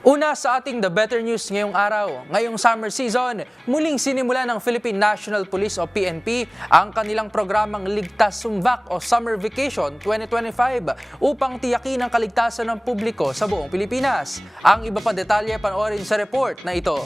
Una sa ating The Better News ngayong araw, ngayong summer season, muling sinimula ng Philippine National Police o PNP ang kanilang programang Ligtas Sumbak o Summer Vacation 2025 upang tiyakin ang kaligtasan ng publiko sa buong Pilipinas. Ang iba pa detalye panoorin sa report na ito.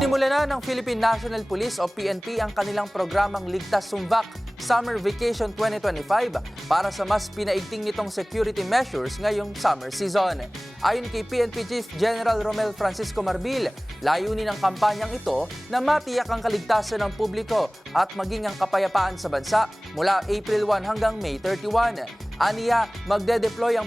Sinimula na ng Philippine National Police o PNP ang kanilang programang Ligtas Sumbak Summer Vacation 2025 para sa mas pinaigting nitong security measures ngayong summer season. Ayon kay PNP Chief General Romel Francisco Marbil, layunin ng kampanyang ito na matiyak ang kaligtasan ng publiko at maging ang kapayapaan sa bansa mula April 1 hanggang May 31. Aniya, magde-deploy ang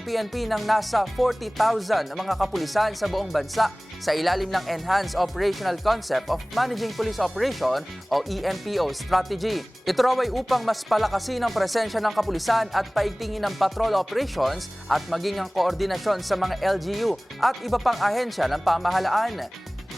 PNP ng nasa 40,000 na mga kapulisan sa buong bansa sa ilalim ng Enhanced Operational Concept of Managing Police Operation o EMPO strategy. Ito raw ay upang mas palakasin ang presensya ng kapulisan at paigtingin ang patrol operations at maging ang koordinasyon sa mga LGU at iba pang ahensya ng pamahalaan.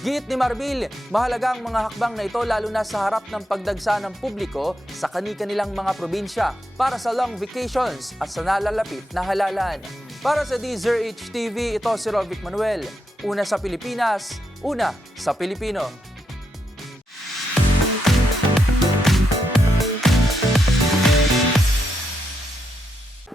Git ni Marbil, mahalaga ang mga hakbang na ito lalo na sa harap ng pagdagsa ng publiko sa kani-kanilang mga probinsya para sa long vacations at sa nalalapit na halalan. Para sa DZRH TV, ito si Rovic Manuel. Una sa Pilipinas, una sa Pilipino.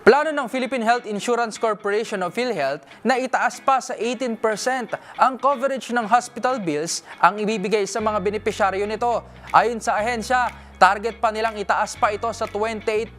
Plano ng Philippine Health Insurance Corporation o PhilHealth na itaas pa sa 18% ang coverage ng hospital bills ang ibibigay sa mga benepisyaryo nito. Ayon sa ahensya, target pa nilang itaas pa ito sa 28%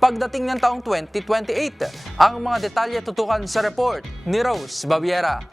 pagdating ng taong 2028. Ang mga detalye tutukan sa report ni Rose Baviera.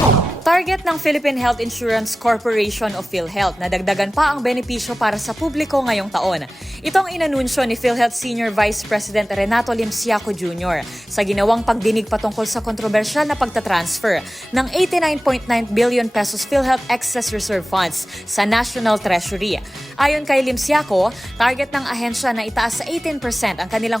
Target ng Philippine Health Insurance Corporation o PhilHealth na dagdagan pa ang benepisyo para sa publiko ngayong taon. Ito ang inanunsyo ni PhilHealth Senior Vice President Renato Limsiaco Jr. sa ginawang pagdinig patungkol sa kontrobersyal na pagtatransfer ng 89.9 billion pesos PhilHealth Excess Reserve Funds sa National Treasury. Ayon kay Limsiaco, target ng ahensya na itaas sa 18% ang kanilang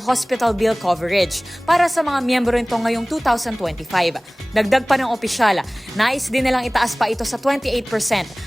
hospital bill coverage para sa mga miyembro nito ngayong 2025. Dagdag pa ng opisyal, nais din nilang itaas pa ito sa 28%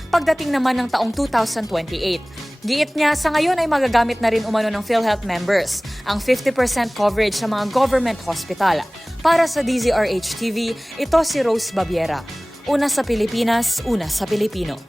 pagdating naman ng taong 2028. Giit niya, sa ngayon ay magagamit na rin umano ng PhilHealth members ang 50% coverage sa mga government hospital. Para sa DZRH TV, ito si Rose Babiera. Una sa Pilipinas, una sa Pilipino.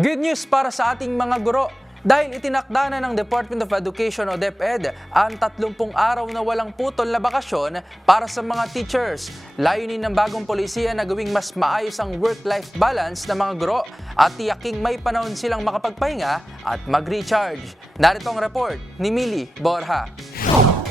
Good news para sa ating mga guro. Dahil itinakda na ng Department of Education o DepEd ang 30 araw na walang putol na bakasyon para sa mga teachers. Layunin ng bagong polisiya na gawing mas maayos ang work-life balance ng mga guro at tiyaking may panahon silang makapagpahinga at mag-recharge. Narito ang report ni Mili Borja.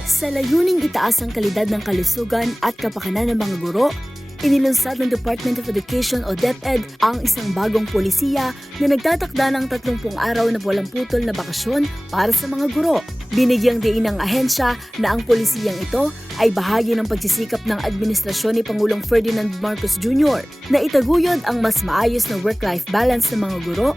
Sa layuning itaas ang kalidad ng kalusugan at kapakanan ng mga guro, inilunsad ng Department of Education o DepEd ang isang bagong polisiya na nagtatakda ng 30 araw na walang putol na bakasyon para sa mga guro. Binigyang diin ng ahensya na ang polisiyang ito ay bahagi ng pagsisikap ng administrasyon ni Pangulong Ferdinand Marcos Jr. na itaguyod ang mas maayos na work-life balance ng mga guro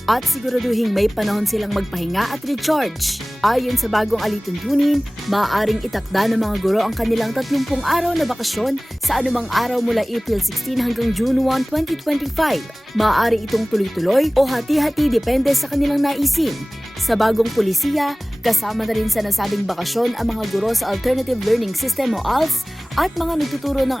at siguraduhing may panahon silang magpahinga at recharge. Ayon sa bagong alituntunin, maaaring itakda ng mga guro ang kanilang 30 araw na bakasyon sa anumang araw mula April 16 hanggang June 1, 2025. Maaari itong tuloy-tuloy o hati-hati depende sa kanilang naisin. Sa bagong pulisiya, kasama na rin sa nasabing bakasyon ang mga guro sa Alternative Learning System o ALS at mga nagtuturo ng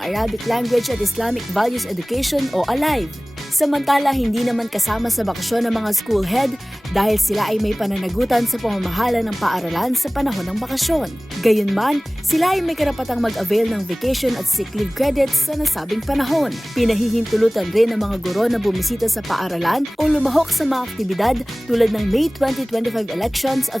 Arabic Language at Islamic Values Education o ALIVE. Samantala, hindi naman kasama sa bakasyon ng mga school head dahil sila ay may pananagutan sa pamamahala ng paaralan sa panahon ng bakasyon. Gayunman, sila ay may karapatang mag-avail ng vacation at sick leave credits sa nasabing panahon. Pinahihintulutan rin ng mga guro na bumisita sa paaralan o lumahok sa mga aktibidad tulad ng May 2025 elections at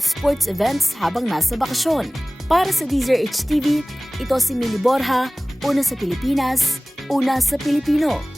sports events habang nasa bakasyon. Para sa DZRH TV, ito si Mili Borja, una sa Pilipinas, una sa Pilipino.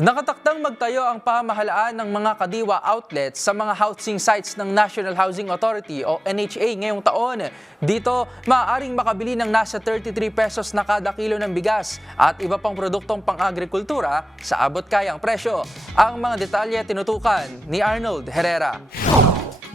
Nakatakdang magtayo ang pamahalaan ng mga kadiwa outlets sa mga housing sites ng National Housing Authority o NHA ngayong taon. Dito, maaaring makabili ng nasa 33 pesos na kada kilo ng bigas at iba pang produktong pang-agrikultura sa abot kayang presyo. Ang mga detalye tinutukan ni Arnold Herrera.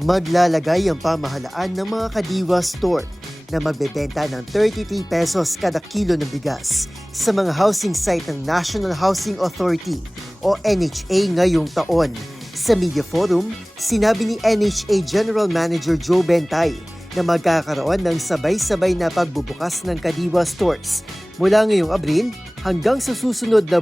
Maglalagay ang pamahalaan ng mga kadiwa store na magbebenta ng 33 pesos kada kilo ng bigas sa mga housing site ng National Housing Authority o NHA ngayong taon. Sa media forum, sinabi ni NHA General Manager Joe Bentay na magkakaroon ng sabay-sabay na pagbubukas ng kadiwa stores mula ngayong Abril hanggang sa susunod na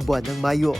buwan ng Mayo.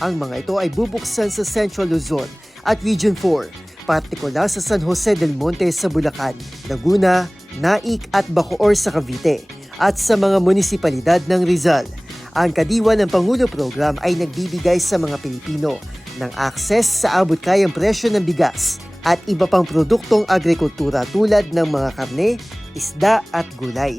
Ang mga ito ay bubuksan sa Central Luzon at Region 4, partikular sa San Jose del Monte sa Bulacan, Laguna, Naik at Bacoor sa Cavite at sa mga munisipalidad ng Rizal. Ang Kadiwa ng Pangulo Program ay nagbibigay sa mga Pilipino ng akses sa abot kayang presyo ng bigas at iba pang produktong agrikultura tulad ng mga karne, isda at gulay.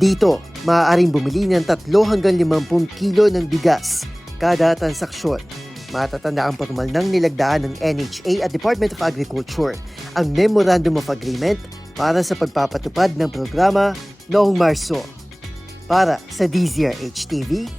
Dito, maaaring bumili ng 3 hanggang 50 kilo ng bigas kada transaksyon. Matatanda ang formal ng nilagdaan ng NHA at Department of Agriculture ang Memorandum of Agreement para sa pagpapatupad ng programa noong Marso. Para sa DZRH TV,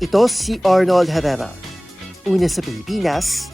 ito si Arnold Herrera. Una sa Pilipinas,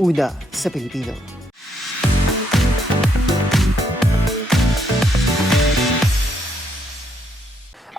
una sa Pilipino.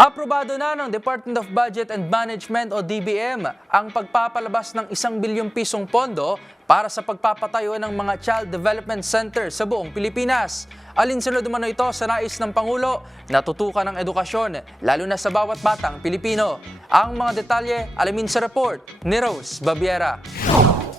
Aprobado na ng Department of Budget and Management o DBM ang pagpapalabas ng isang bilyong pisong pondo para sa pagpapatayo ng mga Child Development Center sa buong Pilipinas. Alinsunod umano ito sa nais ng Pangulo na tutukan ng edukasyon, lalo na sa bawat batang Pilipino. Ang mga detalye alamin sa report ni Rose Babiera.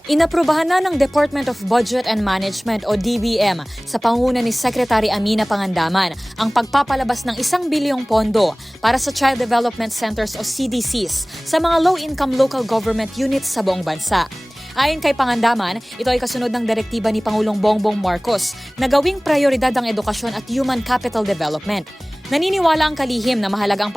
Inaprubahan na ng Department of Budget and Management o DBM sa panguna ni Secretary Amina Pangandaman ang pagpapalabas ng isang bilyong pondo para sa Child Development Centers o CDCs sa mga low-income local government units sa buong bansa. Ayon kay Pangandaman, ito ay kasunod ng direktiba ni Pangulong Bongbong Marcos na gawing prioridad ang edukasyon at human capital development. Naniniwala ang kalihim na mahalaga ang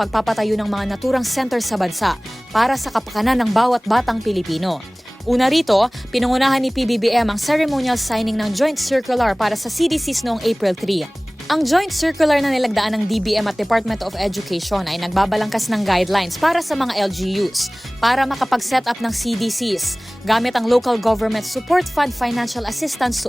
pagpapatayo ng mga naturang center sa bansa para sa kapakanan ng bawat batang Pilipino. Una rito, pinangunahan ni PBBM ang ceremonial signing ng Joint Circular para sa CDCs noong April 3. Ang Joint Circular na nilagdaan ng DBM at Department of Education ay nagbabalangkas ng guidelines para sa mga LGUs para makapag-set up ng CDCs gamit ang Local Government Support Fund Financial Assistance to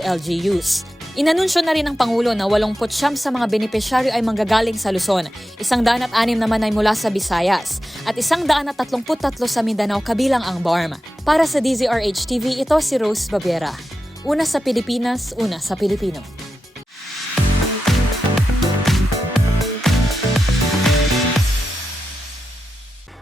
LGUs. Inanunsyo na rin ng Pangulo na 89 sa mga benepisyaryo ay manggagaling sa Luzon, isang daan at anim naman ay mula sa Visayas, at isang daan at 33 sa Mindanao kabilang ang BARM. Para sa DZRH TV, ito si Rose Babiera. Una sa Pilipinas, una sa Pilipino.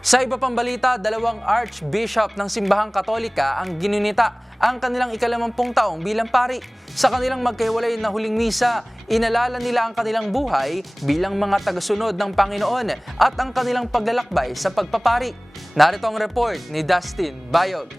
Sa iba pang balita, dalawang Archbishop ng Simbahang Katolika ang ginunita ang kanilang ikalawampung taong bilang pari. Sa kanilang magkahiwalay na huling misa, inalala nila ang kanilang buhay bilang mga tagasunod ng Panginoon at ang kanilang paglalakbay sa pagpapari. Narito ang report ni Dustin Bayog.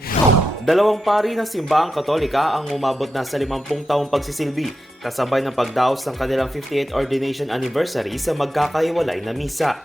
Dalawang pari ng simbahang katolika ang umabot na sa 50 taong pagsisilbi, kasabay ng pagdaos ng kanilang 58th ordination anniversary sa magkakahiwalay na misa.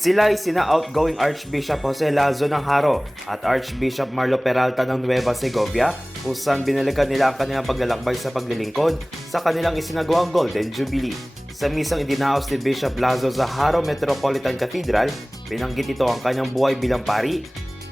Sila ay sina outgoing Archbishop Jose Lazo ng Haro at Archbishop Marlo Peralta ng Nueva Segovia kung saan binalikan nila ang kanilang paglalakbay sa paglilingkod sa kanilang isinagawang Golden Jubilee. Sa misang idinaos ni Bishop Lazo sa Haro Metropolitan Cathedral, binanggit ito ang kanyang buhay bilang pari,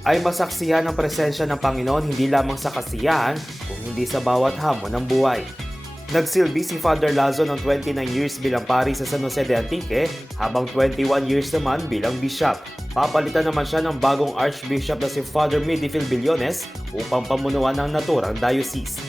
ay masaksihan ang presensya ng Panginoon hindi lamang sa kasiyahan, kung hindi sa bawat hamon ng buhay. Nagsilbi si Father Lazo ng 29 years bilang pari sa San Jose de Antique habang 21 years naman bilang bishop. Papalitan naman siya ng bagong archbishop na si Father Midifil Billones upang pamunuan ng naturang diocese.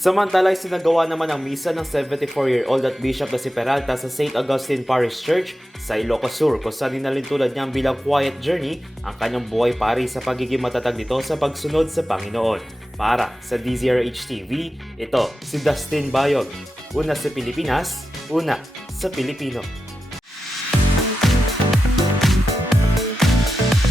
Samantala, sinagawa naman ang misa ng 74-year-old at bishop na si Peralta sa St. Augustine Parish Church sa Ilocos Sur kung saan inalintulad niya ang bilang quiet journey ang kanyang buhay pari sa pagiging matatag nito sa pagsunod sa Panginoon. Para sa DZRH TV, ito si Dustin Bayog. Una sa Pilipinas, una sa Pilipino.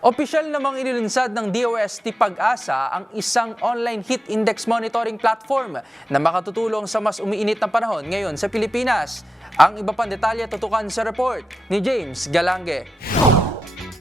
Opisyal namang inilunsad ng DOST Pag-asa ang isang online heat index monitoring platform na makatutulong sa mas umiinit na panahon ngayon sa Pilipinas. Ang iba pang detalye tutukan sa report ni James Galange.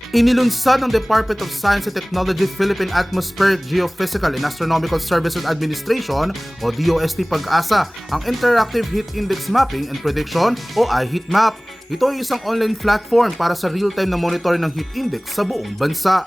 Inilunsad ng Department of Science and Technology Philippine Atmospheric Geophysical and Astronomical Services Administration o DOST Pag-asa ang Interactive Heat Index Mapping and Prediction o iHeatMap. Ito ay isang online platform para sa real-time na monitoring ng heat index sa buong bansa.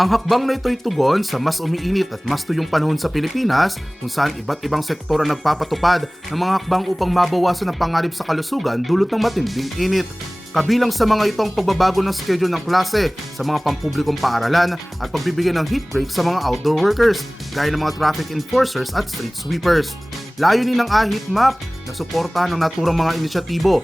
Ang hakbang na ito ay tugon sa mas umiinit at mas tuyong panahon sa Pilipinas kung saan iba't ibang sektor ang nagpapatupad ng mga hakbang upang mabawasan ang panganib sa kalusugan dulot ng matinding init. Kabilang sa mga ito ang pagbabago ng schedule ng klase sa mga pampublikong paaralan at pagbibigay ng heat break sa mga outdoor workers gaya ng mga traffic enforcers at street sweepers. Layunin ng AHIT map na suportahan ng naturang mga inisyatibo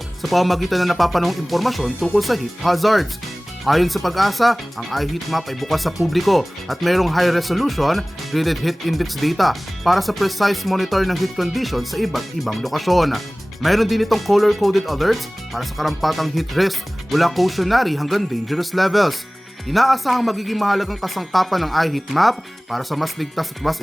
sa pamamagitan ng napapanahong impormasyon tungkol sa heat hazards. Ayon sa pag-asa, ang iHeat Map ay bukas sa publiko at mayroong high resolution graded heat index data para sa precise monitor ng heat conditions sa iba't ibang lokasyon. Mayroon din itong color-coded alerts para sa karampatang heat risk mula cautionary hanggang dangerous levels. Inaasahang magiging mahalagang kasangkapan ng iHeat Map para sa mas ligtas at mas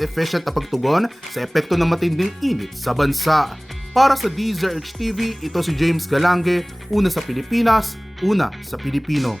efficient na pagtugon sa epekto ng matinding init sa bansa. Para sa DZRH TV, ito si James Galange, una sa Pilipinas, una sa Pilipino.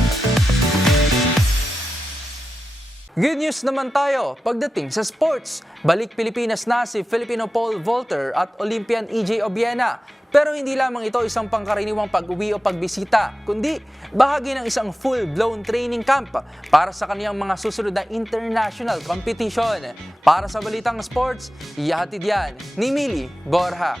Good news naman tayo pagdating sa sports. Balik Pilipinas na si Filipino pole vaulter at Olympian EJ Obiena. Pero hindi lamang ito isang pangkaraniwang pag-uwi o pagbisita, kundi bahagi ng isang full-blown training camp para sa kaniyang mga susunod na international competition. Para sa Balitang Sports, iyahatid yan ni Mili Borja.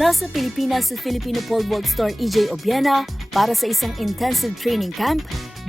Nasa Pilipinas si Filipino pole vault star EJ Obiena para sa isang intensive training camp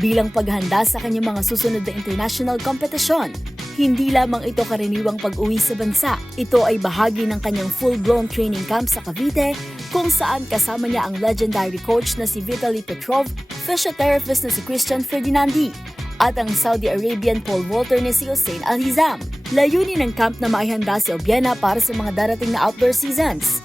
bilang paghanda sa kanyang mga susunod na international kompetisyon. Hindi lamang ito karaniwang pag-uwi sa bansa. Ito ay bahagi ng kanyang full-blown training camp sa Cavite kung saan kasama niya ang legendary coach na si Vitaly Petrov, physiotherapist na si Christian Ferdinandi, at ang Saudi Arabian pole vaulter na si Hussein Al-Hizam. Layunin ng camp na maihanda si Obiena para sa mga darating na outdoor seasons,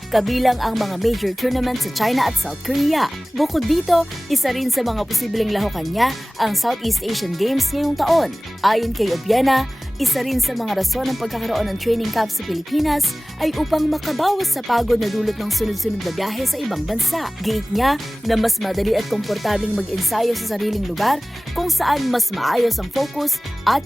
kabilang ang mga major tournaments sa China at South Korea. Bukod dito, isa rin sa mga posibleng lahukan niya ang Southeast Asian Games ngayong taon. Ayon kay Obiena, isa rin sa mga rason ng pagkakaroon ng training camp sa Pilipinas ay upang makabawas sa pagod na dulot ng sunod-sunod na biyahe sa ibang bansa. Giit niya na mas madali at komportabling mag-ensayo sa sariling lugar kung saan mas maayos ang focus at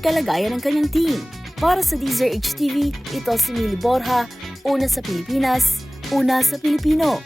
kalagayan ng kanyang team. Para sa DZRH TV, ito si Mili Borja, una sa Pilipinas, una sa Pilipino.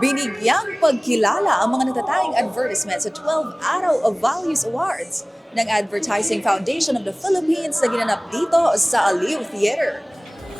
Binigyang pagkilala ang mga natatanging advertisement sa 12 Araw of Values Awards ng Advertising Foundation of the Philippines na ginanap dito sa Aliw Theater.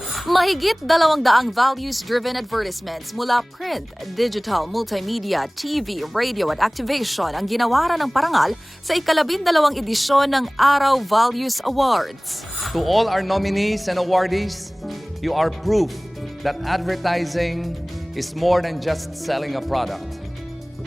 Mahigit dalawang daang values-driven advertisements mula print, digital, multimedia, TV, radio at activation ang ginawaran ng parangal sa ikalabindalawang edisyon ng Araw Values Awards. To all our nominees and awardees, you are proof that advertising is more than just selling a product.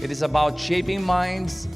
It is about shaping minds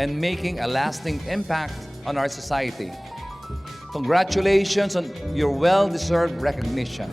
and making a lasting impact on our society. Congratulations on your well-deserved recognition.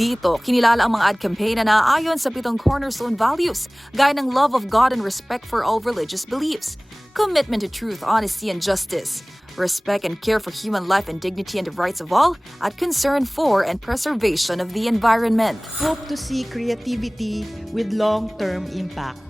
Dito, kinilala ang mga ad campaign na naaayon sa pitong cornerstone values, gaya ng love of God and respect for all religious beliefs, commitment to truth, honesty, and justice, respect and care for human life and dignity and the rights of all, at concern for and preservation of the environment. hope to see creativity with long-term impact.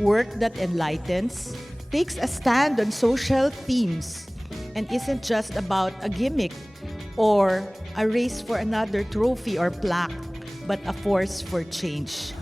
Work that enlightens, takes a stand on social themes, and isn't just about a gimmick, or a race for another trophy or plaque, but a force for change.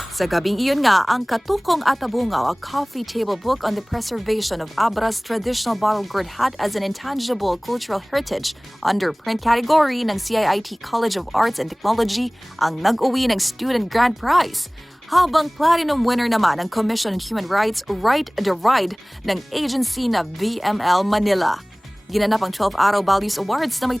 Sa gabing iyon nga, ang Katukong Atabungaw, a coffee table book on the preservation of Abra's traditional bottle gourd hat as an intangible cultural heritage under print category ng CIIT College of Arts and Technology ang nag-uwi ng Student Grand Prize. Habang platinum winner naman ang Commission on Human Rights Right the Ride ng agency na VML Manila. Ginanap ang 12-araw Values Awards na may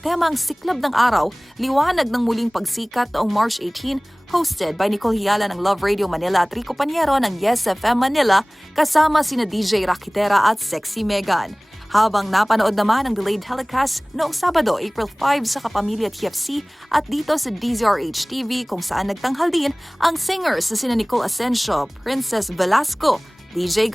temang Siklab ng Araw, Liwanag ng Muling Pagsikat noong March 18, hosted by Nicole Hiala ng Love Radio Manila at Rico Paniero ng Yes FM Manila kasama sina DJ Rakitera at Sexy Megan. Habang napanood naman ang delayed telecast noong Sabado, April 5 sa Kapamilya TFC at dito sa DZRH TV kung saan nagtanghal din ang singers na sina Nicole Asensio, Princess Velasco, DJ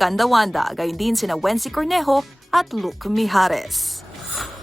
Gandawanda, gayon din sina Wency Cornejo at Luke Mijares.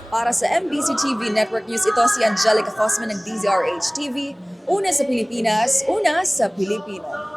Para sa MBC TV Network News, ito si Angelica Cosman ng DZRH TV. Una sa Pilipinas, una sa Pilipino.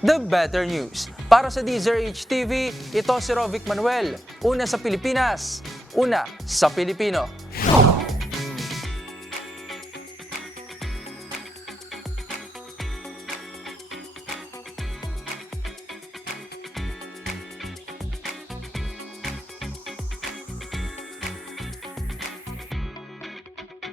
The Better News. Para sa DZRH TV, ito si Rovic Manuel. Una sa Pilipinas, una sa Pilipino.